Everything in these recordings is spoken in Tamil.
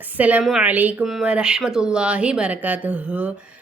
அஸ்ஸலாமு அலைக்கும் வரஹ்மத்துல்லாஹி வரகாத்துஹு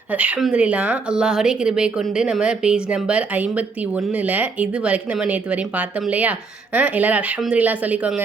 அலமதுல்லா அல்லாஹுடைய கிருபை கொண்டு நம்ம பேஜ் நம்பர் ஐம்பத்தி ஒன்றில் இது வரைக்கும் நம்ம நேற்று வரையும் பார்த்தோம் இல்லையா? ஆ, அலமதுல்லா சொல்லிக்கோங்க.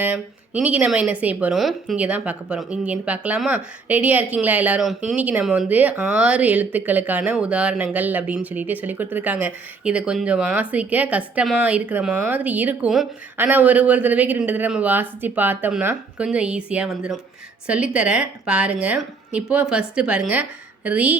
இன்றைக்கி நம்ம என்ன செய்ய போகிறோம் இங்கே தான் பார்க்க போகிறோம் இங்கேருந்து பார்க்கலாமா? ரெடியாக இருக்கீங்களா எல்லாரும்? இன்னைக்கு நம்ம வந்து ஆறு எழுத்துக்களுக்கான உதாரணங்கள் அப்படின்னு சொல்லிட்டு சொல்லி கொடுத்துருக்காங்க. இதை கொஞ்சம் வாசிக்க கஷ்டமாக இருக்கிற மாதிரி இருக்கும். ஆனால் ஒரு ஒரு தடவைக்கு ரெண்டு தடவை நம்ம வாசித்து பார்த்தோம்னா கொஞ்சம் ஈஸியாக வந்துடும் சொல்லித்தரேன் பாருங்கள் இப்போது ஃபஸ்ட்டு பாருங்கள் ரி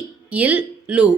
இல் லு.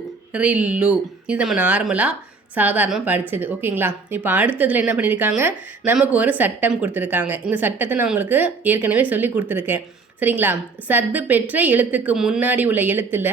ரில்லு இது நம்ம நார்மலாக சாதாரணமாக படித்தது ஓகேங்களா? இப்போ அடுத்ததில் என்ன பண்ணியிருக்காங்க நமக்கு ஒரு சட்டம் கொடுத்துருக்காங்க. இந்த சட்டத்தை நான் உங்களுக்கு ஏற்கனவே சொல்லி கொடுத்துருக்கேன். சரிங்களா? சத்து பெற்ற எழுத்துக்கு முன்னாடி உள்ள எழுத்தில்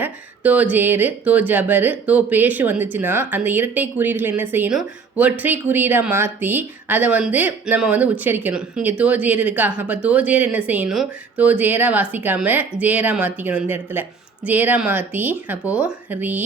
தோ ஜேரு தோ ஜபரு தோ பேஷு வந்துச்சுன்னா அந்த இரட்டை குறியீடுகள் என்ன செய்யணும்? ஒற்றை குறியீடாக மாற்றி அதை வந்து நம்ம வந்து உச்சரிக்கணும். இங்கே தோ ஜேரு இருக்கா? அப்போ தோ ஜேர் என்ன செய்யணும்? தோ ஜேரா வாசிக்காமல் ஜேரா மாற்றிக்கணும் இந்த இடத்துல. ஜேரா மாற்றி அப்போது ரீ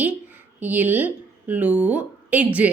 இல் லூ இஜ்ஜு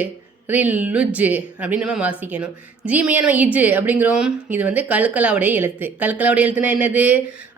ரில்லுஜ்ஜு அப்படின்னு நம்ம வாசிக்கணும். ஜீமையா நம்ம இஜ்ஜு அப்படிங்கிறோம். இது வந்து கல்கலாவுடைய எழுத்து. கல்கலாவுடைய எழுத்துனா என்னது?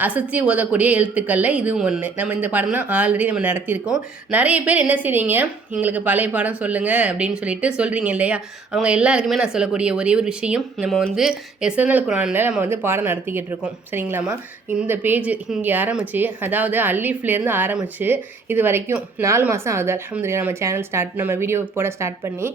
அசைச்சி ஓதக்கூடிய எழுத்துக்களில் இதுவும் ஒன்று நம்ம இந்த பாடம்லாம் ஆல்ரெடி நம்ம நடத்தியிருக்கோம். நிறைய பேர் என்ன செய்றீங்க? எங்களுக்கு பழைய பாடம் சொல்லுங்கள் அப்படின்னு சொல்லிட்டு சொல்கிறீங்க இல்லையா? அவங்க எல்லாருக்குமே நான் சொல்லக்கூடிய ஒரே ஒரு விஷயம் நம்ம வந்து எஸ்என்எல் குரானில் நம்ம வந்து பாடம் நடத்திக்கிட்டு இருக்கோம். சரிங்களாம்மா? இந்த பேஜ் இங்கே ஆரம்பித்து அதாவது அல்லீஃப்லேருந்து ஆரம்பித்து இது வரைக்கும் நாலு மாதம் ஆகுது. அலமதுல்லா நம்ம சேனல் ஸ்டார்ட் நம்ம வீடியோ போட ஸ்டார்ட் பண்ணி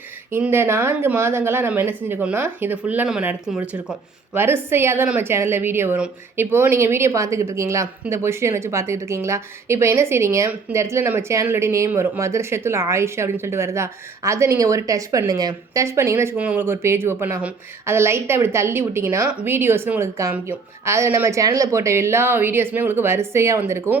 இந்த நான்கு மாதங்களாக நம்ம என்ன செஞ்சுருக்கோம்னா இதை ஃபுல்லாக நம்ம நடத்தி முடிச்சிருக்கோம். வரிசையாக தான் நம்ம சேனலில் வீடியோ வரும். இப்போது நீங்கள் வீடியோ பார்த்துக்கிட்டு இருக்கீங்களா? இந்த பொசிஷன் வச்சு பார்த்துக்கிட்டு இருக்கீங்களா? இப்போ என்ன செய்றீங்க? இந்த இடத்துல நம்ம சேனலுடைய நேம் வரும். மதர்ஷத்துல் ஆயிஷா அப்படின்னு சொல்லிட்டு வருதா? அதை நீங்கள் ஒரு டச் பண்ணுங்கள் டச் பண்ணீங்கன்னு வச்சுக்கோங்க உங்களுக்கு ஒரு பேஜ் ஓப்பன் ஆகும். அதை லைட்டாக இப்படி தள்ளி விட்டிங்கன்னா வீடியோஸ்னு உங்களுக்கு காமிக்கும். அதில் நம்ம சேனலில் போட்ட எல்லா வீடியோஸுமே உங்களுக்கு வரிசையாக வந்திருக்கும்.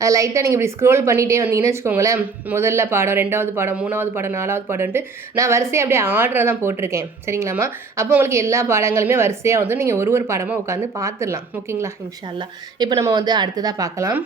அதை லைட்டாக நீங்கள் இப்படி ஸ்க்ரோல் பண்ணிகிட்டே வந்தீங்கன்னு வச்சுக்கோங்களேன் முதல்ல பாடம் ரெண்டாவது பாடம் மூணாவது பாடம் நாலாவது பாடம்ட்டு நான் வரிசையாக அப்படியே ஆர்டராக தான் போட்டிருக்கேன். சரிங்களாம்மா? அப்போ உங்களுக்கு எல்லா பாடங்களுமே வரிசையாக வந்து நீங்கள் ஒரு ஒரு பாடமாக உட்காந்து பார்த்துடலாம். ஓகேங்களா? இன்ஷா அல்லாஹ் இப்போ நம்ம வந்து அடுத்ததாக பார்க்கலாம்.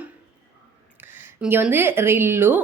இங்கே வந்து ரில்லு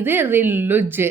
இது ரில்லுஜ்.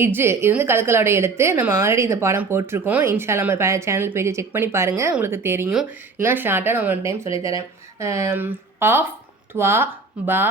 இஜ் இது வந்து கலக்கலோட எழுத்து. நம்ம ஆல்ரெடி இந்த பாடம் போட்டிருக்கோம். இன்ஷா நம்ம சேனல் பேஜை செக் பண்ணி பாருங்கள் உங்களுக்கு தெரியும். இல்லைனா ஷார்ட்டாக நான் ஒரு டைம் சொல்லித்தரேன். ஆஃப் துவா பா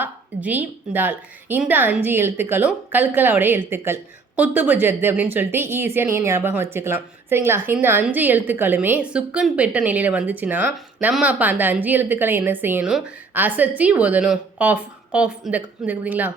ஜி தால். இந்த அஞ்சு எழுத்துக்களும் கல்கலாவுடைய எழுத்துக்கள். குத்துபு ஜத்து அப்படின்னு சொல்லிட்டு ஈஸியாக நீங்கள் ஞாபகம் வச்சுக்கலாம். சரிங்களா? இந்த அஞ்சு எழுத்துக்களுமே சுக்குன் பெற்ற நிலையில் வந்துச்சுன்னா நம்ம அப்போ அந்த அஞ்சு எழுத்துக்களை என்ன செய்யணும்? அசைச்சி ஒதணும் ஆஃப் ஆஃப் இந்த இந்த பார்த்தீங்களா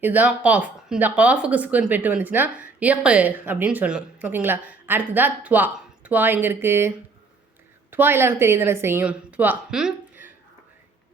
இதுதான் காஃப் இந்த காஃபுக்கு சுக்குன் பெற்று வந்துச்சுன்னா இயக்கு அப்படின்னு சொல்லணும். ஓகேங்களா? அடுத்ததா துவா. துவா எங்கே இருக்குது துவா எல்லாருக்கும் தெரியதானே செய்யும். துவா. ம்?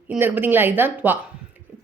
இந்த பார்த்தீங்களா இதுதான் துவா.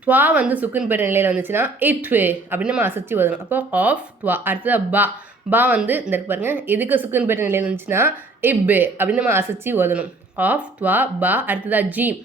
துவா வந்து சுக்குன் பெற்ற நிலையில் வந்துச்சுன்னா இட்வே அப்படின்னு நம்ம அசைச்சு வதணும் அப்போ ஆஃப் துவா அடுத்தது பா. பா வந்து இந்த பாருங்க. எதுக்கு சுக்குன் பெற்ற நிலையில் இருந்துச்சுன்னா இப்பு அப்படின்னு நம்ம அசைச்சு ஓதணும். ஆஃப் துவா பா அடுத்ததா ஜீம்.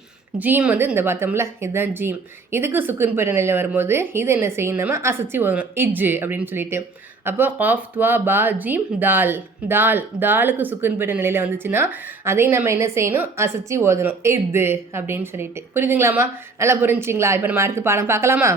ஜீம் வந்து இந்த பார்த்தோம்ல இதுதான் ஜீம் இதுக்கு சுக்குன் பெற நிலையில் வரும்போது இது என்ன செய்யணும் நம்ம அசைச்சு ஓதணும். இஜ்ஜு அப்படின்னு சொல்லிட்டு. அப்போ ஆஃப் துவா பா ஜீம் தால் தால் தாலுக்கு சுக்குன் பெற்ற நிலையில் வந்துச்சுன்னா அதை நம்ம என்ன செய்யணும்? அசைச்சு ஓதணும். இது அப்படின்னு சொல்லிட்டு. புரியுதுங்களாம்மா? நல்லா புரிஞ்சுங்களா இப்போ நம்ம அடுத்து பாடம் பார்க்கலாமா?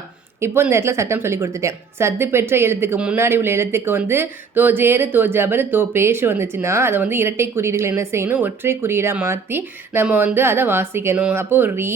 இப்போ இந்த இடத்துல சட்டம் சொல்லி கொடுத்துட்டேன். சத்து பெற்ற எழுத்துக்கு முன்னாடி உள்ள எழுத்துக்கு வந்து தோ ஜேரு தோ ஜபரு தோ பேஷு வந்துச்சுன்னா அதை வந்து இரட்டை குறியீடுகள் என்ன செய்யணும்? ஒற்றை குறியீடாக மாற்றி நம்ம வந்து அதை வாசிக்கணும். அப்போது ரீ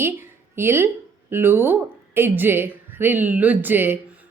இல் லு இஜு ரில்லுஜு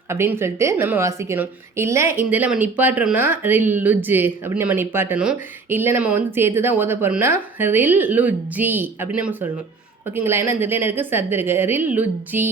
அப்படின்னு சொல்லிட்டு நம்ம வாசிக்கணும். இல்லை இந்த இதில் நம்ம நிப்பாட்டுறோம்னா ரில் லுஜ்ஜு அப்படின்னு நம்ம நிப்பாட்டணும். இல்லை நம்ம வந்து சேர்த்து தான் ஓத போகிறோம்னா ரில் லுஜ்ஜி அப்படின்னு நம்ம சொல்லணும். ஓகேங்களா? ஏன்னா இந்த இதில் என்ன இருக்குது சத்து இருக்குது ரில் லுஜ்ஜி.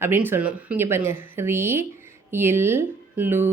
அப்படின்னு சொல்லணும் இங்கே பாருங்கள் ரி இல் லு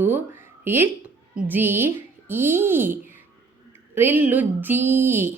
இட் ஜி ஈ. ரில்லு ஜி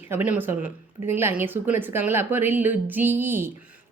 அப்படின்னு நம்ம சொல்லணும். புரியுதுங்களா? இங்கே சுக்குன்னு வச்சுருக்காங்களா அப்போ ரில்லு ஜி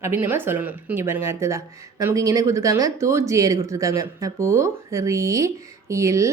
அப்படின்னு நம்ம சொல்லணும். இங்கே பாருங்கள் அடுத்ததா. நமக்கு இங்கே என்ன கொடுத்துருக்காங்க? தோ ஜேரு கொடுத்துருக்காங்க. அப்போது ரி இல்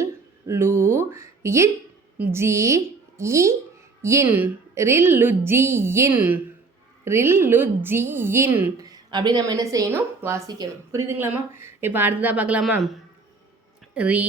லு இட் ஜி இ இன். ரில்லு ஜி இன். ரில்லு ஜி இன். அப்படின்னு நம்ம என்ன செய்யணும்? வாசிக்கணும். புரியுதுங்களாம்மா? இப்போ அடுத்ததாக பார்க்கலாமா? ரி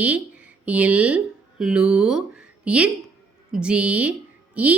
இல் லு இட் ஜி இ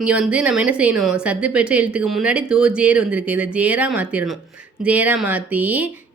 இங்கே வந்து நம்ம என்ன செய்யணும்? சத்து பெற்ற எழுத்துக்கு முன்னாடி தோ ஜேர் வந்திருக்கு. இதை ஜேராக மாற்றிடணும் ஜேராக மாற்றி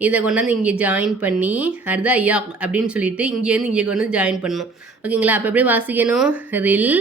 இதை கொண்டாந்து இங்கே ஜாயின் பண்ணி அடுத்தா யக் அப்படின்னு சொல்லிட்டு இங்கேருந்து இங்கே கொண்டு வந்து ஜாயின் பண்ணணும். ஓகேங்களா? அப்போ எப்படி வாசிக்கணும்? ரில்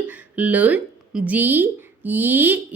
லு ஜி ஈ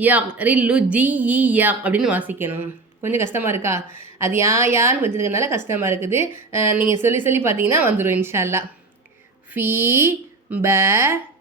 யக் ரில்லு ஜி யக் அப்படின்னு வாசிக்கணும். கொஞ்சம் கஷ்டமாக இருக்கா? அது யா யான்னு வச்சுருக்கனால கஷ்டமாக இருக்குது. நீங்கள் சொல்லி சொல்லி பார்த்தீங்கன்னா வந்துடும் இன்ஷால்லா. ஃபி ப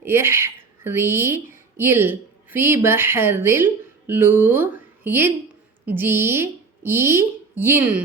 இஹ் ரி இல். ஃபீ பஹரில் லு இத் ஜி இ இன்.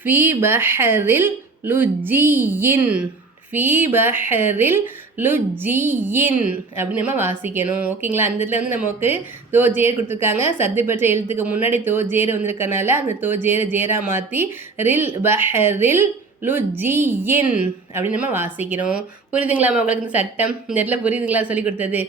ஃபீ பஹரில் லுஜியின் ஃபி பஹரில் லுஜியின் அப்படின்னு நம்ம வாசிக்கணும். ஓகேங்களா அந்த இடத்துல வந்து நமக்கு தோ ஜேர் கொடுத்துருக்காங்க. சத்து பெற்ற எழுத்துக்கு முன்னாடி தோ ஜேர் வந்திருக்கனால அந்த தோ ஜேர் ஜேரா மாற்றி ரில் பஹரில் லுஜியின் அப்படின்னு நம்ம வாசிக்கிறோம். புரியுதுங்களா உங்களுக்கு இந்த சட்டம்? இந்த இடத்துல புரியுதுங்களா? சொல்லி கொடுத்தது.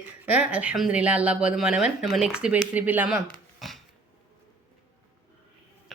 அலமதுல்லா அல்லா போதுமானவன். நம்ம நெக்ஸ்ட் பேஜ் திருப்பிடலாமா?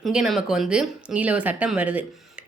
இங்கே நமக்கு வந்து இதில் ஒரு சட்டம் வருது.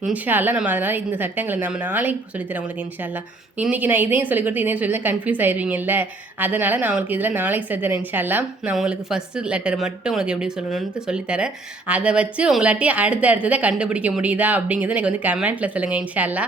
இன்ஷால்லா நம்ம அதனால் இந்த சட்டங்களை நம்ம நாளைக்கு சொல்லித்தரேன் உங்களுக்கு இன்ஷால்லா இன்றைக்கி நான் இதையும் சொல்லி கொடுத்து இதையும் சொல்லி தான் கன்ஃபியூஸ் ஆயிடுவீங்கல்ல அதனால் நான் உங்களுக்கு இதில் நாளைக்கு சொல்லித்தரேன் இன்ஷால்லா நான் உங்களுக்கு ஃபஸ்ட்டு லெட்டர் மட்டும் உங்களுக்கு எப்படி சொல்லணும்னு சொல்லித்தரேன் அதை வச்சு உங்களாட்டி அடுத்த அடுத்ததை கண்டுபிடிக்க முடியுதா அப்படிங்கிறது எனக்கு வந்து கமெண்ட்டில் சொல்லுங்கள் இன்ஷால்லா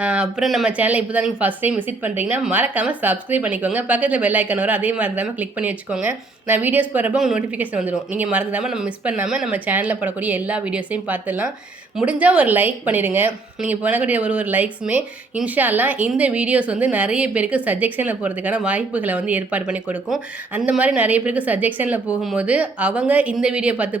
அப்புறம் நம்ம சேனலை இப்போ தான் நீங்கள் ஃபஸ்ட் டைம் விசிட் பண்ணுறீங்கன்னா மறக்காமல் சப்ஸ்கிரைப் பண்ணிக்கோங்க. பக்கத்தில் பெல் ஐக்கன் வரும் அதே மாதிரி தான் கிளிக் பண்ணி வச்சுக்கோங்க. நான் வீடியோஸ் போடுறப்போ உங்களுக்கு நோட்டிஃபிகேஷன் வந்துடும் நீங்கள் மறந்துடாமல் நம்ம மிஸ் பண்ணாமல் நம்ம சேனலில் போடக்கூடிய எல்லா வீடியோஸையும் பார்த்துலாம் முடிஞ்சால் ஒரு லைக் பண்ணி பண்ணிடுங்க நீங்கள் பண்ணக்கூடிய ஒரு ஒரு லைக்ஸுமே இன்ஷால்லாம் இந்த வீடியோஸ் வந்து நிறைய பேருக்கு சஜெக்ஷனில் போகிறதுக்கான வாய்ப்புகளை வந்து ஏற்பாடு பண்ணி கொடுக்கும். அந்த மாதிரி நிறைய பேருக்கு சஜெக்ஷனில் போகும்போது அவங்க இந்த வீடியோ பார்த்து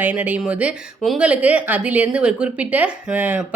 பயனடையும் போது உங்களுக்கு அதிலேருந்து ஒரு குறிப்பிட்ட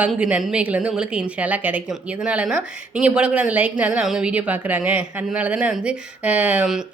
பங்கு நன்மைகள் வந்து உங்களுக்கு இன்ஷாலாக கிடைக்கும். எதனாலனா நீங்கள் போடக்கூடிய அந்த லைக்னால தான் அவங்க வீடியோ பார்க்குறாங்க. அதனால தானே வந்து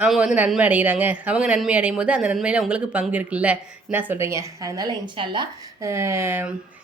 அவங்க வந்து நன்மை அடைகிறாங்க அவங்க நன்மை அடையும் போது அந்த நன்மையில் உங்களுக்கு பங்கு இருக்குல்ல? என்ன சொல்கிறீங்க அதனால் இன்ஷால்லா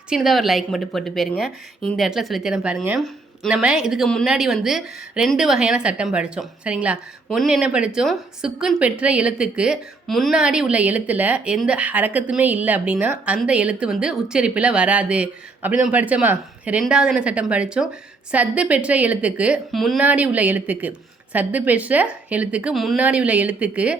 சின்னதாக ஒரு லைக் மட்டும் போட்டு போயிருங்க. இந்த இடத்துல சொல்லித்தரேன் பாருங்கள் நம்ம இதுக்கு முன்னாடி வந்து ரெண்டு வகையான சட்டம் படித்தோம் சரிங்களா? ஒன்று என்ன படித்தோம் சுக்குன் பெற்ற எழுத்துக்கு முன்னாடி உள்ள எழுத்தில் எந்த ஹரக்கத்துமே இல்லை அப்படின்னா அந்த எழுத்து வந்து உச்சரிப்பில் வராது. அப்படி நம்ம படித்தோமா ரெண்டாவது என்ன சட்டம் படித்தோம் சத்து பெற்ற எழுத்துக்கு முன்னாடி உள்ள எழுத்துக்கு. சத்து பெற்ற எழுத்துக்கு முன்னாடி உள்ள எழுத்துக்கு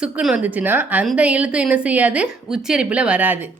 சுக்குன்னு வந்துச்சுன்னா அந்த எழுத்து என்ன செய்யாது? உச்சரிப்பில் வராது.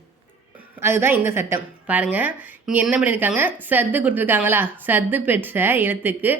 அதுதான் இந்த சட்டம். பாருங்கள் இங்கே என்ன பண்ணியிருக்காங்க சத்து கொடுத்துருக்காங்களா? சத்து பெற்ற எழுத்துக்கு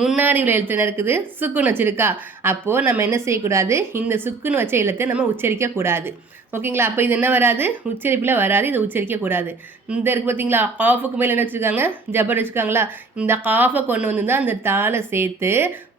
முன்னாடி உள்ள எழுத்து என்ன இருக்குது? சுக்குன்னு வச்சுருக்கா. அப்போது நம்ம என்ன செய்யக்கூடாது? இந்த சுக்குன்னு வச்ச எழுத்தை நம்ம உச்சரிக்கக்கூடாது ஓகேங்களா? அப்போ இது என்ன வராது? உச்சரிப்பில் வராது இதை உச்சரிக்கக்கூடாது இந்த இருக்கு பார்த்தீங்களா காஃபுக்கு மேலே என்ன வச்சுருக்காங்க? ஜப்பர் வச்சுருக்காங்களா? இந்த காஃபை கொண்டு வந்து தான் அந்த தாளை சேர்த்து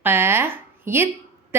ப இத்த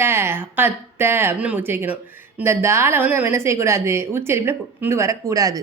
கத்த அப்படின்னு நம்ம உச்சரிக்கணும். இந்த தாளை வந்து நம்ம என்ன செய்யக்கூடாது? உச்சரிப்பில் கொண்டு வரக்கூடாது.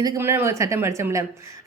இதுக்கு முன்னாடி நம்ம ஒரு சட்டம் படித்தோம்ல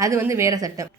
அது வந்து வேறு சட்டம்.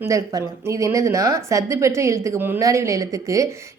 இந்த இருக்கு பாருங்க. இது என்னதுன்னா சத்து பெற்ற எழுத்துக்கு முன்னாடி உள்ள எழுத்துக்கு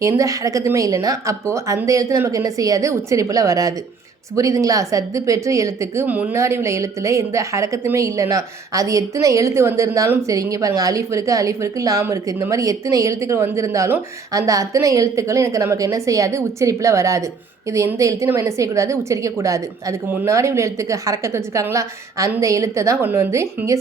எந்த ஹரக்கத்துமே இல்லைன்னா அப்போது அந்த எழுத்து நமக்கு என்ன செய்யாது? உச்சரிப்பில் வராது. புரியுதுங்களா? சத்து பெற்ற எழுத்துக்கு முன்னாடி உள்ள எழுத்துல எந்த ஹரக்கத்துமே இல்லைன்னா அது எத்தனை எழுத்து வந்திருந்தாலும் சரி இங்கே பாருங்கள் அலிஃப் இருக்குது அலிஃப் இருக்குது லாம் இருக்குது இந்த மாதிரி எத்தனை எழுத்துக்கள் வந்திருந்தாலும் அந்த அத்தனை எழுத்துக்களும் எனக்கு நமக்கு என்ன செய்யாது? உச்சரிப்பில் வராது. இது எந்த எழுத்தையும் நம்ம என்ன செய்யக்கூடாது? உச்சரிக்கக்கூடாது அதுக்கு முன்னாடி உள்ள எழுத்துக்கு ஹரக்கத்தை வச்சுருக்காங்களா? அந்த எழுத்தை தான் கொண்டு வந்து இங்கே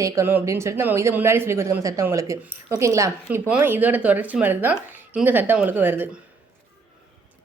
சேர்க்கணும் அப்படின்னு சொல்லிட்டு நம்ம இதை முன்னாடி சொல்லி கொடுத்துக்கணும் சட்டம் உங்களுக்கு. ஓகேங்களா? இப்போ இதோட தொடர்ச்சி மாதிரி தான் இந்த சட்டம் உங்களுக்கு வருது.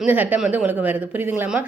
இந்த சட்டம் வந்து உங்களுக்கு வருது. புரியுதுங்களாமா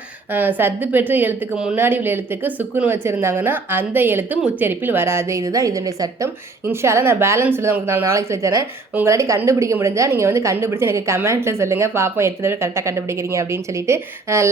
சத்து பெற்ற எழுத்துக்கு முன்னாடி உள்ள எழுத்துக்கு சுக்குன்னு வச்சுருந்தாங்கன்னா அந்த எழுத்தும் உச்சரிப்பில் வராது. இதுதான் இதனுடைய சட்டம். இன்ஷாலாம் நான் பேலன்ஸ் தான் உங்களுக்கு நான் நாளைக்கு சொல்லி தரேன். உங்களாடி கண்டுபிடிக்க முடிஞ்சால் நீங்கள் வந்து கண்டுபிடிச்சி எனக்கு கமெண்ட்டில் சொல்லுங்கள் பார்ப்போம் எத்தனை பேர் கரெக்டாக கண்டுபிடிக்கிறீங்க அப்படின்னு சொல்லிட்டு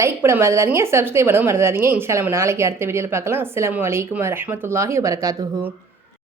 லைக் பண்ண மறந்துடாதீங்க சப்ஸ்கிரைப் பண்ணவும் மறந்துடாதீங்க. இன்ஷா நம்ம நாளைக்கு அடுத்த வீடியோவில் பார்க்கலாம். அஸ்லாம் வலைக்கம் வரமத்துல்லாஹி வரகாத்துஹூ